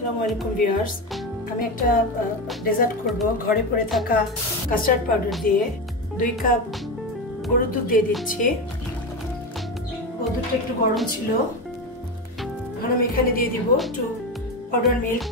আসসালামু আলাইকুম ভিউয়ার্স আমি একটা ডেজার্ট করব। ঘরে পড়ে থাকা কাস্টার্ড পাউডার দিয়ে দুই কাপ গরুর দুধ দিয়ে দিচ্ছি। দুধটা একটু গরম ছিল। আমি এখানে দিয়ে দিব একটু পাউডার মিল্ক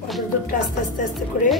পাউডার দুধটা আস্তে আস্তে আস্তে করে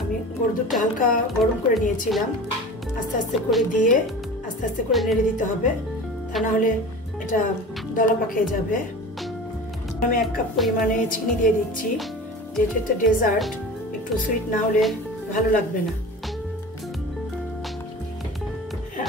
আমি গরুর দুধটা হালকা গরম করে নিয়েছিলাম। আস্তে আস্তে করে দিয়ে আস্তে আস্তে করে নেড়ে দিতে হবে। তা না হলে এটা দলা পাকিয়ে যাবে। আমি এক কাপ পরিমাণে চিনি দিয়ে দিচ্ছি, যেটা একটা ডেজার্ট, একটু সুইট না হলে ভালো লাগবে না।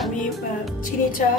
আমি চিনিটা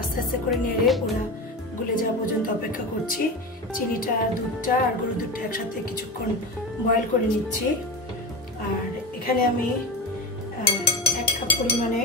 আস্তে আস্তে করে নেড়ে ওরা গুলে যাওয়া পর্যন্ত অপেক্ষা করছি। চিনিটা, দুধটা আর গরুর দুধটা একসাথে কিছুক্ষণ বয়েল করে নিচ্ছি। আর এখানে আমি এক কাপ পরিমাণে,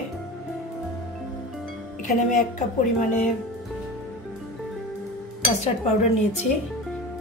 এখানে আমি এক কাপ পরিমাণে কাস্টার্ড পাউডার নিয়েছি।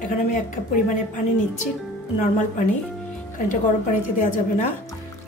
এখন আমি এক কাপ পরিমাণে পানি নিচ্ছি নর্মাল পানি। কারণ এটা গরম পানিতে দেওয়া যাবে না।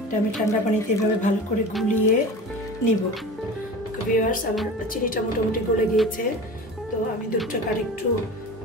এটা আমি ঠান্ডা পানিতে এভাবে ভালো করে গুলিয়ে নিব। ভিউয়ার্স আমার চিনিটা মোটামুটি গলে গিয়েছে। তো আমি দুধটাকে আর একটু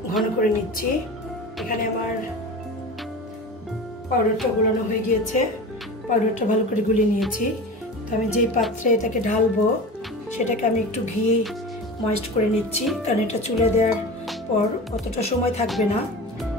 ঘন করে নিচ্ছি। এখানে আমার পাউডারটা গোলানো হয়ে গিয়েছে। পাউডারটা ভালো করে গুলিয়ে নিয়েছি। তো আমি যেই পাত্রে এটাকে ঢালবো, সেটাকে আমি একটু ঘি ময়েস্ট করে নিচ্ছি। কারণ এটা চুলে দেওয়ার পর অতটা সময় থাকবে না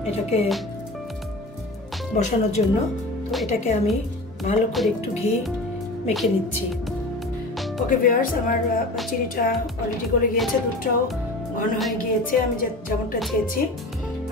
এটাকে বসানোর জন্য। তো এটাকে আমি ভালো করে একটু ঘি মেখে নিচ্ছি। ওকে ভিয়ার্স আমার চিনিটা অলরেডি গলে গিয়েছে, দুধটাও ঘন হয়ে গিয়েছে, আমি যে যেমনটা চেয়েছি।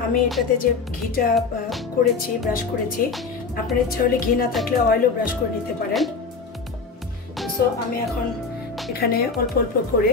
আমি এটাতে যে ঘিটা করেছি ব্রাশ করেছি, আপনার ইচ্ছা হলে ঘি না থাকলে অয়েলও ব্রাশ করে নিতে পারেন। সো আমি এখন এখানে অল্প অল্প করে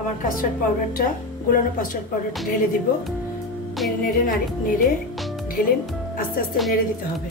আমার কাস্টার্ড পাউডারটা গোলানো কাস্টার্ড পাউডারটা ঢেলে দিব। নাড়ি নেড়ে ঢেলে আস্তে আস্তে নেড়ে দিতে হবে।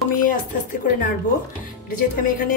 কমিয়ে আস্তে আস্তে করে নাড়বো। যেহেতু আমি এখানে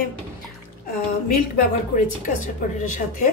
মিল্ক ব্যবহার করেছি কাস্টার্ড পাউডারের সাথে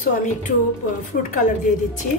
সো আমি একটু ফ্রুট কালার দিয়ে দিচ্ছি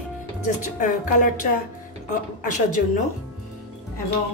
জাস্ট কালারটা আসার জন্য। এবং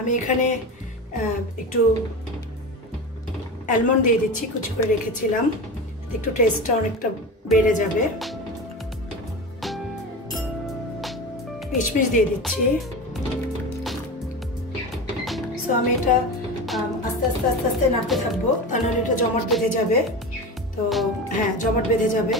আমি এখানে একটু অ্যালমন্ড দিয়ে দিচ্ছি, কুচি করে রেখেছিলাম। একটু টেস্টটা অনেকটা বেড়ে যাবে। কিশমিশ দিয়ে দিচ্ছি। সো আমি এটা আস্তে আস্তে আস্তে আস্তে নাড়তে থাকব। তা নাহলে এটা জমাট বেঁধে যাবে। তো হ্যাঁ জমাট বেঁধে যাবে।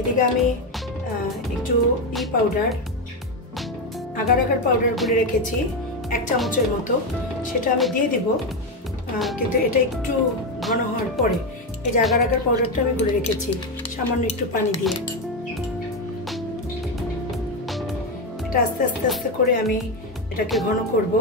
এদিকে আমি একটু ই পাউডার আগার আগার পাউডার গুলে রেখেছি। এক চামচের মতো, সেটা আমি দিয়ে দিব কিন্তু এটা একটু ঘন হওয়ার পরে, এই যে আগার আগার পাউডারটা আমি গুলে রেখেছি, সামান্য একটু পানি দিয়ে। এটা আস্তে আস্তে আস্তে করে আমি এটাকে ঘন করব।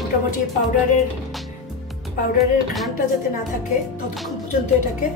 মোটামুটি পাউডারের পাউডারের ঘ্রাণটা যাতে না থাকে, ততক্ষণ পর্যন্ত এটাকে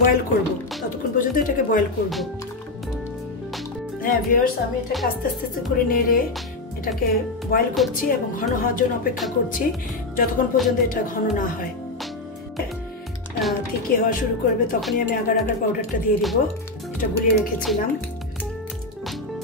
বয়েল করব। ততক্ষণ পর্যন্ত এটাকে বয়েল করব। হ্যাঁ ভিউয়ার্স আমি এটাকে আস্তে আস্তে আস্তে করে নেড়ে এটাকে বয়েল করছি এবং ঘন হওয়ার জন্য অপেক্ষা করছি যতক্ষণ পর্যন্ত এটা ঘন না হয়। থেকে হওয়া শুরু করবে। তখনই আমি আগার আগার পাউডারটা দিয়ে দিব। এটা গুলিয়ে রেখেছিলাম।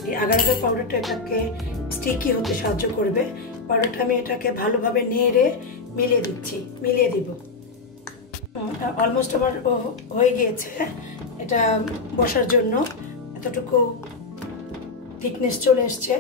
এই আগার আগার পাউডারটা এটাকে স্টিকি হতে সাহায্য করবে। পাউডারটা আমি এটাকে ভালোভাবে নেড়ে মিলিয়ে দিচ্ছি, মিলিয়ে দিব। অলমোস্ট আমার হয়ে গিয়েছে। এটা বসার জন্য। এতটুকু থিকনেস চলে এসছে।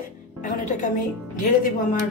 এখন এটাকে আমি ঢেলে দেবো আমার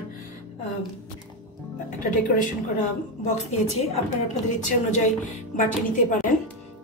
একটা ডেকোরেশন করা বক্স নিয়েছি। আপনারা আপনাদের ইচ্ছে অনুযায়ী বাটি নিতে পারেন।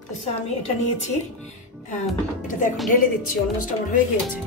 তো আমি এটা নিয়েছি। এটাতে এখন ঢেলে দিচ্ছি অলমোস্ট আমার হয়ে গিয়েছে।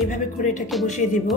এইভাবে করে এটাকে বসিয়ে দিব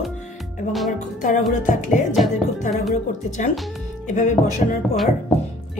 এবং আমার খুব তাড়াহুড়ো থাকলে যাদের খুব তাড়াহুড়ো করতে চান, এভাবে বসানোর পর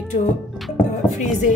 একটু ফ্রিজে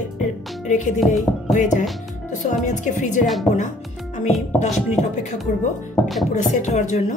রেখে দিলেই হয়ে যায়। তো সো আমি আজকে ফ্রিজে রাখব না। আমি দশ মিনিট অপেক্ষা করব। এটা পুরো সেট হওয়ার জন্য।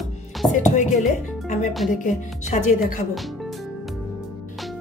সেট হয়ে গেলে আমি আপনাদেরকে সাজিয়ে দেখাবো।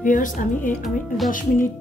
ভিউয়ার্স আমি আমি দশ মিনিট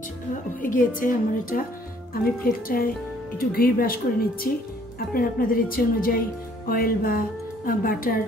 হয়ে গিয়েছে আমার এটা। আমি প্লেটটায় একটু ঘি ব্রাশ করে নিচ্ছি। আপনারা, আপনাদের ইচ্ছে অনুযায়ী অয়েল বা বাটার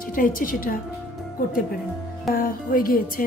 যেটা ইচ্ছে সেটা করতে পারেন। হয়ে গিয়েছে।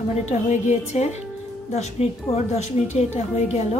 আমার এটা হয়ে গিয়েছে। দশ মিনিট পর, দশ মিনিটে এটা হয়ে গেল।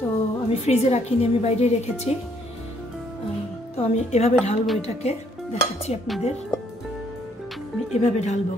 তো আমি ফ্রিজে রাখিনি, আমি বাইরে রেখেছি। তো আমি এভাবে ঢালবো এটাকে। দেখাচ্ছি আপনাদের। আমি এভাবে ঢালবো।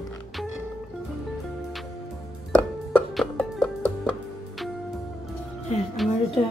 হ্যাঁ আমার এটা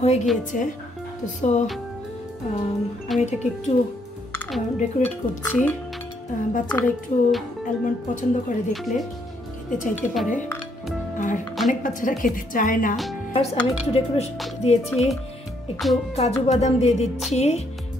হয়ে গিয়েছে। তো সো আমি এটাকে একটু ডেকোরেট করছি। বাচ্চারা একটু অ্যালমন্ড পছন্দ করে দেখলে, খেতে চাইতে পারে। আর অনেক বাচ্চারা খেতে চায় না। ফার্স্ট আমি একটু ডেকোরেশন দিয়েছি, একটু কাজু বাদাম দিয়ে দিচ্ছি।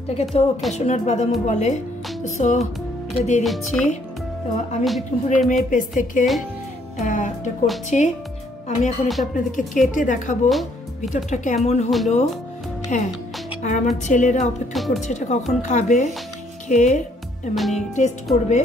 এটাকে তো ক্যাশোনাট বাদামও বলে সো এটা দিয়ে দিচ্ছি। তো আমি বিক্রমপুরের মেয়ে পেজ থেকে এটা করছি। আমি এখন এটা আপনাদেরকে কেটে দেখাবো, ভিতরটা কেমন হলো। হ্যাঁ। আর আমার ছেলেরা অপেক্ষা করছে এটা কখন খাবে, খেয়ে মানে টেস্ট করবে।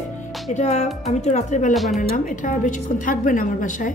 এটা আমি তো রাত্রেবেলা বানালাম, এটা আর বেশিক্ষণ থাকবে না আমার বাসায়।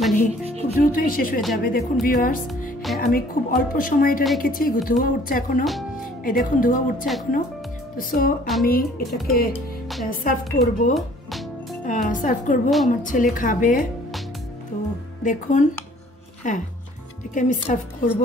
মানে খুব দ্রুতই শেষ হয়ে যাবে। দেখুন ভিউয়ার্স হ্যাঁ আমি খুব অল্প সময় এটা রেখেছি ধোয়া উঠছে এখনও এই দেখুন ধোয়া উঠছে এখনও তো সো আমি এটাকে সার্ভ করব। সার্ভ করব, আমার ছেলে খাবে। তো দেখুন হ্যাঁ এটাকে আমি সার্ভ করব।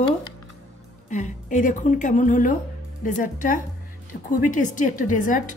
হ্যাঁ এই দেখুন কেমন হলো ডেজার্টটা। খুবই টেস্টি একটা ডেজার্ট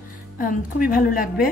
খুবই ভালো লাগবে।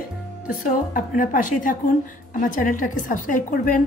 তো সো, আপনারা পাশেই থাকুন, আমার চ্যানেলটাকে সাবস্ক্রাইব করবেন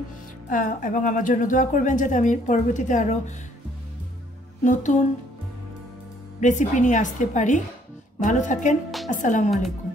এবং আমার জন্য দোয়া করবেন যাতে আমি পরবর্তীতে আরও নতুন রেসিপি নিয়ে আসতে পারি। ভালো থাকেন, আসসালামু আলাইকুম।